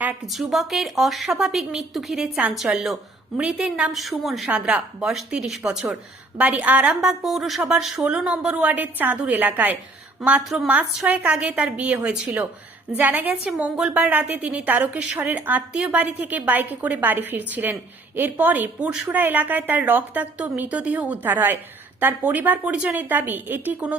এক যুবকের অস্বাভাবিক মৃত্যু ঘিরে চাঞ্চল্য। মৃতের নাম সুমন সাঁতরা, বয়স তিরিশ বছর। বাড়ি আরামবাগ পৌরসভার ষোলো নম্বর ওয়ার্ডের চাঁদুর এলাকায়। মাত্র মাস ছয়েক আগে তার বিয়ে হয়েছিল। জানা গেছে, মঙ্গলবার রাতে তিনি তারকেশ্বরের আত্মীয় বাড়ি থেকে বাইকে করে বাড়ি ফিরছিলেন। এরপরই পুরসুরা এলাকায় তার রক্তাক্ত মৃতদেহ উদ্ধার হয়। তার পরিবার পরিজনের দাবি, এটি কোনো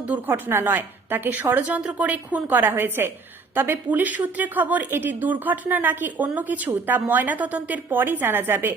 দুর্ঘটনা নয়। তাকে ষড়যন্ত্র করে খুন করা হয়েছে। তবে পুলিশ সূত্রে খবর, এটি দুর্ঘটনা নাকি অন্য কিছু তা ময়নাতদন্তের পরই জানা যাবে।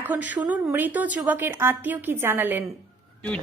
এখন শুনুন, মৃত যুবকের আত্মীয় কি জানালেন।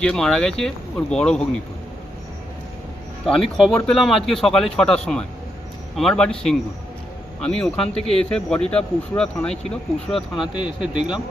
যে মারা গেছে, ওর বড় ভগ্নিপুর তো আমি খবর পেলাম আজকে সকালে ছটার সময়। আমার বাড়ি সিঙ্গুর। আমি ওখান থেকে এসে বডিটা পুরসুরা থানায় ছিল। পুরসুরা থানাতে এসে দেখলাম।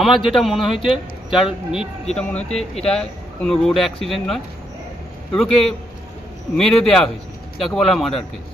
আমার যেটা মনে হয়েছে, যার নিট যেটা মনে হয়েছে, এটা কোনো রোড অ্যাক্সিডেন্ট নয়। ওকে মেরে দেওয়া হয়েছে। যাকে বলা হয় মার্ডার কেস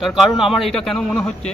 তার কারণ আমার এটা কেন মনে হচ্ছে?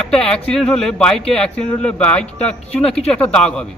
একটা অ্যাক্সিডেন্ট হলে বাইকে অ্যাক্সিডেন্ট হলে বাইকটা কিছু না কিছু একটা দাগ হবে।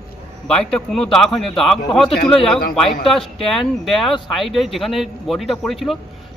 বাইকটা কোনো দাগ হয়নি। দাগ হয়তো চলে যাক বাইকটা স্ট্যান্ড দেয়া সাইডে যেখানে বডিটা পড়েছিল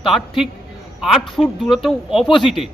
তার ঠিক আট ফুট দূরত্ব অপোজিটে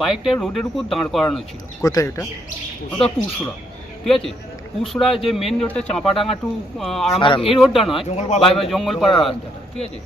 বাইকটা রোডের উপর দাঁড় করানো ছিল। কোথায় ওটা? ওটা পুরসুরা ঠিক আছে? পুরসুরা যে মেন রোডটা চাঁপাডাঙ্গা টু আরামবাগ আরামবাগ। এই রোডটা নয় জঙ্গলপাড়া রাস্তাটা ঠিক আছে?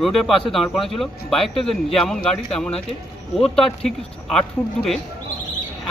রোডের পাশে দাঁড় করানো ছিল। বাইকটা যেমন গাড়ি তেমন আছে। ও তার ঠিক আট ফুট দূরে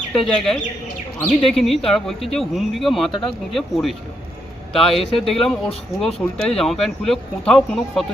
একটা জায়গায় আমি দেখিনি তারা বলছে যে হুম দিকে মাথাটা গুঁজে পড়েছিল। তা এসে দেখলাম ওর পুরো শরীরটাকে জামা প্যান্ট খুলে কোথাও কোনো ক্ষত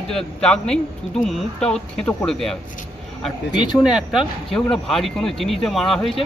দাগ নেই শুধু মুখটা ওর থেঁতো করে দেওয়া হয়েছে। আর পেছনে। একটা যেহেতু না ভারী কোনো জিনিস দিয়ে মারা হয়েছে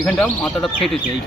এখানটা মাথাটা ফেটেছে এই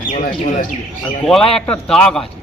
আর গলায় একটা দাগ আছে।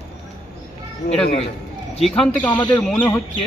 এটা যেখান থেকে আমাদের মনে হচ্ছে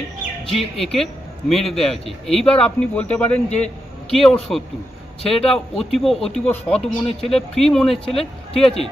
যে একে মেরে দেওয়া হয়েছে। এইবার আপনি বলতে পারেন যে কে ওর শত্রু? ছেলেটা অতীব অতীব সৎ মনের ছেলে ফ্রি মনের ছেলে ঠিক আছে?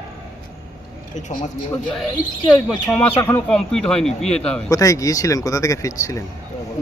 ছ মাস এখনও কমপ্লিট হয়নি বিয়েটা হয়েছে। কোথায় গিয়েছিলেন? কোথা থেকে ফিরছিলেন?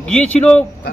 গিয়েছিল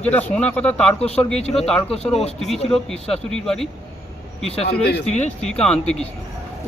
যেটা শোনা কথা তারকেশ্বর গিয়েছিল। তারকেশ্বর ও স্ত্রী ছিল পিসাশুরির বাড়ি। পিসাশুরির স্ত্রী স্ত্রীকে আনতে গিয়েছিল।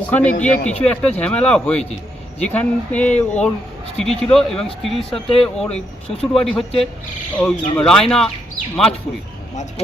ওখানে গিয়ে কিছু একটা ঝামেলা হয়েছে। যেখানে ওর স্ত্রী ছিল এবং স্ত্রীর সাথে ওর শ্বশুর বাড়ি হচ্ছে ওই রায়না মাছপুরে।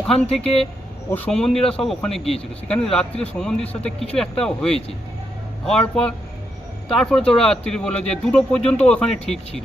ওখান থেকে ওর সমন্দিরা সব ওখানে গিয়েছিল। সেখানে রাত্রে সমন্দির সাথে কিছু একটা হয়েছে। হওয়ার পর তারপরে তো রাত্রি বলল যে দুটো পর্যন্ত ওখানে ঠিক ছিল।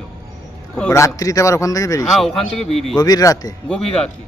রাত্রিতে আবার ওখান থেকে বেরিয়ে হ্যাঁ ওখান থেকে বেরিয়ে। গভীর রাতে? গভীর রাতে।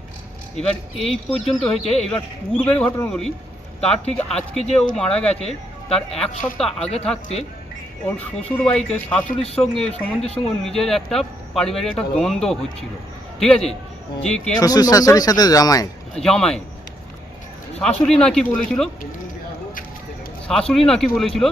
এবার এই পর্যন্ত হয়েছে এবার পূর্বের ঘটনা বলি তার ঠিক আজকে যে ও মারা গেছে তার এক সপ্তাহ আগে থাকতে ওর শ্বশুর বাড়িতে শাশুড়ির সঙ্গে সম্বন্ধের সঙ্গে নিজের একটা পারিবারিক একটা দ্বন্দ্ব হচ্ছিল। ঠিক আছে? যে কেমন শ্বশুর শাশুড়ির সাথে জামাই। জামাই। শাশুড়ি নাকি বলেছিল শাশুড়ি নাকি বলেছিল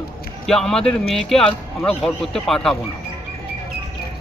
যে আমাদের মেয়েকে আর আমরা ঘর করতে পাঠাবো না।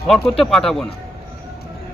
ঘর করতে পাঠাবো না।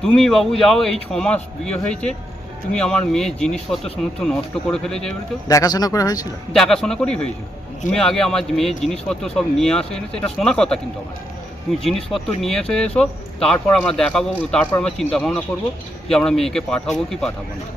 তুমি বাবু যাও এই ছ মাস বিয়ে হয়েছে তুমি আমার মেয়ের জিনিসপত্র সমস্ত নষ্ট করে ফেলেছে দেখাশোনা করে হয়েছিল? দেখাশোনা করেই হয়েছে তুমি আগে আমার মেয়ের জিনিসপত্র সব নিয়ে আসে এনেছো এটা শোনা কথা কিন্তু আমার। তুমি জিনিসপত্র নিয়ে এসে এসো তারপর আমরা দেখাবো তারপর আমরা চিন্তা ভাবনা করব যে আমরা মেয়েকে পাঠাবো কি পাঠাবো না।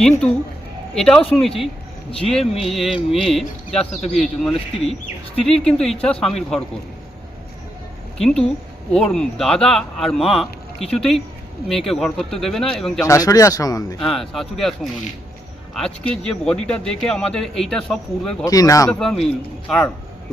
কিন্তু এটাও শুনেছি যে মেয়ে মেয়ে যার সাথে বিয়ে হয়েছিল, মানে স্ত্রী স্ত্রীর কিন্তু ইচ্ছা স্বামীর ঘর করবে কিন্তু ওর দাদা আর মা কিছুতেই মেয়েকে ঘর করতে দেবে না এবং শাশুড়ি আর সম্বন্ধে? হ্যাঁ শাশুড়ি আর সম্বন্ধে। আজকে যে বডিটা দেখে আমাদের এইটা সব পূর্বের কি ঘটনা মিল। আর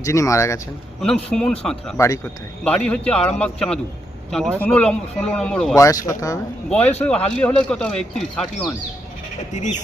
যিনি মারা গেছেন? ওর নাম সুমন সাঁতরা। বাড়ি কোথায়? বাড়ি হচ্ছে আরামবাগ চাঁদু। চাঁদু ষোলো ষোলো নম্বর ওয়ার্ড। বয়স কত হবে? বয়স হারলি হলে কত হবে? একত্রিশ থার্টি ওয়ান তিরিশ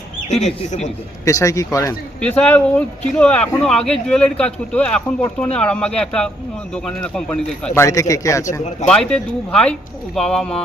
পেশায় কি করেন? পেশায় ও ছিল এখনও আগে জুয়েলারি কাজ করতো। এখন বর্তমানে আরামবাগে একটা উম, দোকানে না কোম্পানিতে কাজ। বাড়িতে কে কে আছেন? বাড়িতে দু ভাই ও বাবা মা।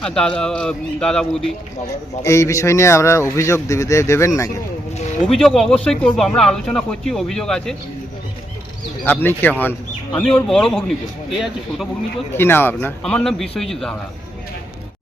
আর দাদা দাদা বৌদি। এই বিষয় নিয়ে আমরা অভিযোগ দেবে- দে- দেবেন নাকি অভিযোগ অবশ্যই করব আমরা আলোচনা করছি অভিযোগ আছে। আপনি কে হন? আমি ওর বড় ভগ্নিপুর এই আছে ছোট ভগ্নিপুর কি নাম আপনার? আমার নাম বিশ্বজিৎ ধারা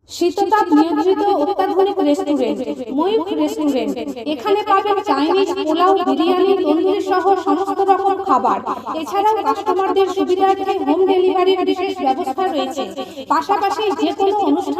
শীততাপ নিয়ন্ত্রিত অত্যাধুনিক রেস্টুরেন্ট ময়ূখ রেস্টুরেন্ট। এখানে পাবেন চাইনিজ পোলাও বিরিয়ানি তন্দুরি সহ সমস্ত রকম খাবার। এছাড়াও কাস্টমারদের সুবিধার্থে হোম ডেলিভারির বিশেষ ব্যবস্থা রয়েছে। পাশাপাশি যে কোনো অনুষ্ঠানের জন্য